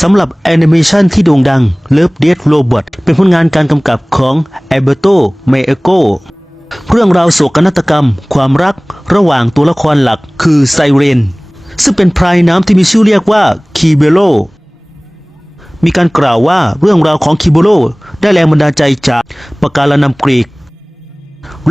สำหรับแอนิเมชันที่โด่งดัง Love Death Robot เป็นผลงานการกำกับของ Alberto Maego เรื่องราวโศกนาฏกรรม ความรักระหว่างตัวละครหลักคือไซเรน ซึ่งเป็นพรายน้ำที่มีชื่อเรียกว่าคีเบโลมีการกล่าวว่าเรื่องราวของคิโบโลได้แรงบันดาลใจจากปะการังนำกรีก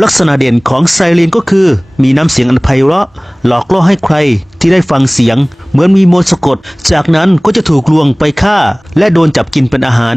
ลักษณะเด่นของไซเรนก็คือ มีน้ำเสียงอันไพเราะ หลอกล่อให้ใครที่ได้ฟังเสียง เหมือนมีมนต์สะกด จากนั้นก็จะถูกลวงไปฆ่า และโดนจับกินเป็นอาหาร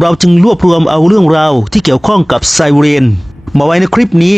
เราจึงรวบรวมเอาเรื่องราวที่เกี่ยวข้องกับไซเรนมาไว้ในคลิปนี้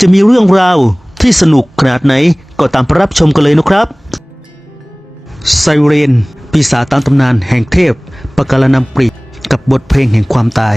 จะมีเรื่องราวที่สนุกขนาดไหนก็ตามไปรับชมกันเลยนะครับไซเรนปีศาจตามตำนานแห่งเทพปะการังนำกรีกับบทเพลงแห่งความตาย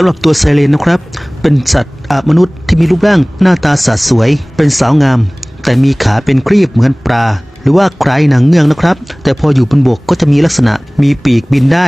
ำหรับตัวไซเรนนะครับ เป็นสัตว์อามนุษย์ที่มีรูปร่างหน้าตาสัดสวย เป็นสาวงาม แต่มีขาเป็นครีบเหมือนปลา หรือว่าคล้ายหนังเงือกนะครับ แต่พออยู่บนบกก็จะมีลักษณะมีปีกบินได้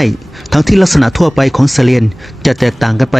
ทั้งที่ลักษณะทั่วไปของไซเรนจะแตกต่างกันไป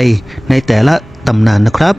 ในแต่ละตำนานนะครับ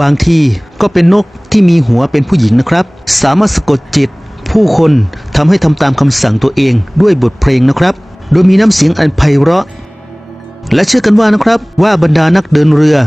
บางทีก็เป็นนกที่มีหัวเป็นผู้หญิงนะครับ สามารถสะกดจิต ผู้คนทำให้ทำตามคำสั่งตัวเองด้วยบทเพลงนะครับ โดยมีน้ำเสียงอันไพเราะ และเชื่อกันว่านะครับว่าบรรดานักเดินเรือ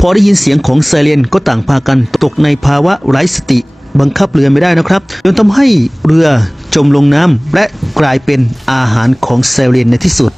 พอได้ยินเสียงของไซเรนก็ต่างพากันตกในภาวะไร้สติบังคับเรือไม่ได้นะครับจนทำให้เรือจมลงน้ำและกลายเป็นอาหารของไซเรนในที่สุด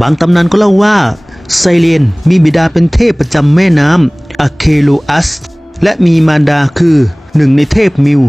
บางตำนานก็เล่าว่าไซเรนมีบิดาเป็นเทพประจำแม่น้ำอะเคลูอัส และมีมารดาคือหนึ่งในเทพมิว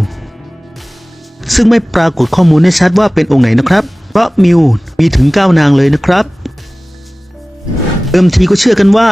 ซึ่งไม่ปรากฏข้อมูลให้ชัดว่าเป็นองค์ไหนนะครับ เพราะมิวมีถึง 9 นางเลยนะครับ เอิมทีก็เชื่อกันว่า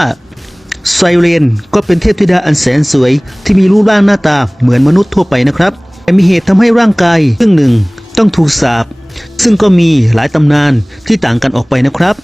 ไซเรนก็เป็นเทพธิดาอันแสนสวย ที่มีรูปร่างหน้าตาเหมือนมนุษย์ทั่วไปนะครับ แต่มีเหตุทำให้ร่างกายครึ่งหนึ่งต้องถูกสาปซึ่งก็มีหลายตำนานที่ต่างกันออกไปนะครับ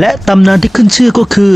และตำนานที่ขึ้นชื่อก็คือ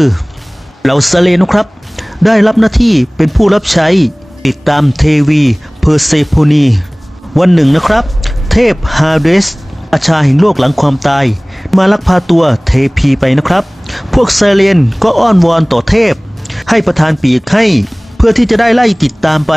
เหล่าซาเลนนะครับ ได้รับหน้าที่เป็นผู้รับใช้ติดตามเทวีเพอร์เซโพนีวันหนึ่งนะครับ เทพฮาเดสอาชาแห่งโลกหลังความตาย มาลักพาตัวเทพีไปนะครับ พวกเซเลนก็อ้อนวอนต่อเทพ ให้ประทานปีกให้เพื่อที่จะได้ไล่ติดตามไป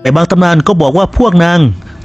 แต่บางตำนานก็บอกว่าพวกนาง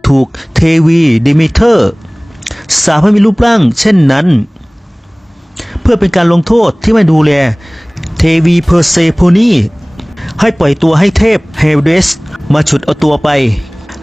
ถูกเทวีเดมิเทอร์ สาให้มีรูปร่างเช่นนั้น เพื่อเป็นการลงโทษที่ไม่ดูแลเทวีเพอร์เซโพนีให้ปล่อยตัวให้เทพเฮเดสมาฉุดเอาตัวไป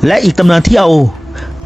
และอีกตำนานที่เอา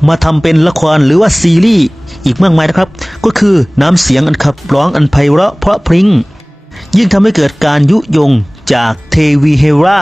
มาทำเป็นละครหรือว่าซีรีส์อีกมากมายนะครับ ก็คือน้ำเสียงอันขับร้องอันไพเราะเพราะพริ้งยิ่งทำให้เกิดการยุยงจากเทวีเฮรา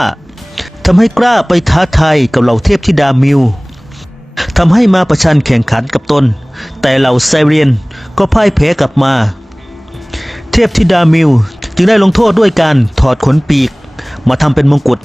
ทำให้กล้าไปท้าทายกับเหล่าเทพธิดามิวทำให้มาประชันแข่งขันกับตน แต่เหล่าไซเรียนก็พ่ายแพ้กลับมา เทพธิดามิวจึงได้ลงโทษด้วยการถอดขนปีก มาทำเป็นมงกุฎ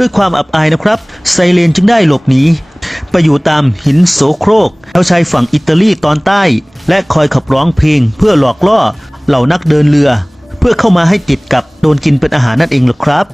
ด้วยความอับอายนะครับ ไซเรนจึงได้หลบหนีไปอยู่ตามหินโสโครกแถวชายฝั่งอิตาลีตอนใต้ และคอยขับร้องเพลงเพื่อหลอกล่อเหล่านักเดินเรือ เพื่อเข้ามาให้ติดกับโดนกินเป็นอาหารนั่นเองหรอครับ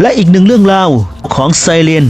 และอีกหนึ่งเรื่องราวของไซเรน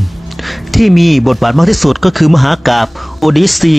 ที่มีบทบาทมากที่สุดก็คือมหากาบโอดิซี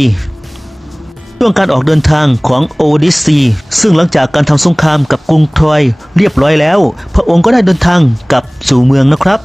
ช่วงการออกเดินทางของโอดิซีซึ่งหลังจากการทำสงครามกับกรุงทรอยเรียบร้อยแล้ว พระองค์ก็ได้เดินทางกลับสู่เมืองนะครับ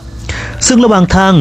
ซึ่งระหว่างทาง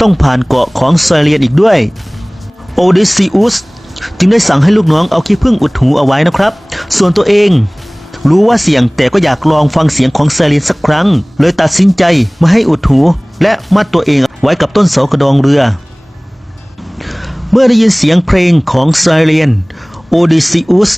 ต้องผ่านเกาะของไซเรียนอีกด้วยโอดิซิอุสจึงได้สั่งให้ลูกน้องเอาขี้ผึ้งอุดหูเอาไว้นะครับ ส่วนตัวเอง รู้ว่าเสียงแต่ก็อยากลองฟังเสียงของไซเรียนสักครั้ง เลยตัดสินใจมาให้อุดหู และมัดตัวเองไว้กับต้นเสากระดองเรือ มื่อได้ยินเสียงเพลงของไซเรนโอดิซิอุส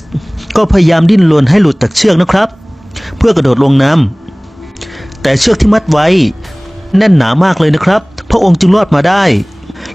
ก็พยายามดิ้นรนให้หลุดจากเชือกนะครับ เพื่อกระโดดลงน้ำแต่เชือกที่มัดไว้ แน่นหนามากเลยนะครับ พระองค์จึงรอดมาได้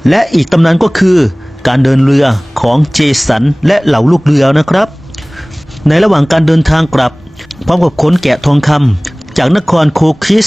และอีกตำนานก็คือ การเดินเรือของเจสันและเหล่าลูกเรือนะครับ ในระหว่างการเดินทางกลับ พร้อมกับขนแกะทองคำจากนครโคคิส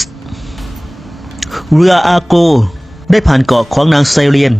เรืออาโก ได้ผ่านเกาะของนางไซเรียน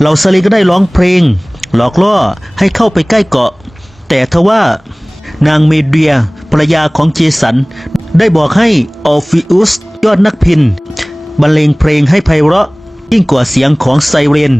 เหล่าไซเรียนก็ได้ร้องเพลง หลอกล่อให้เข้าไปใกล้เกาะ แต่ทว่านางเมเดียภรรยาของเจสัน ได้บอกให้ออฟิอุสยอดนักพินบรรเลงเพลงให้ไพเราะยิ่งกว่าเสียงของไซเรน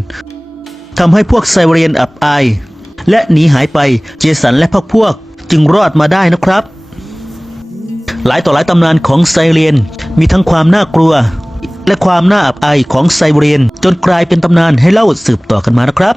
ทำให้พวกไซเรนอับอาย และหนีหายไปเจสันและพวกพวกจึงรอดมาได้นะครับ หลายต่อหลายตำนานของไซเรนมีทั้งความน่ากลัว และความน่าอับอายของไซเรียน จนกลายเป็นตำนานให้เล่าสืบต่อกันมานะครับ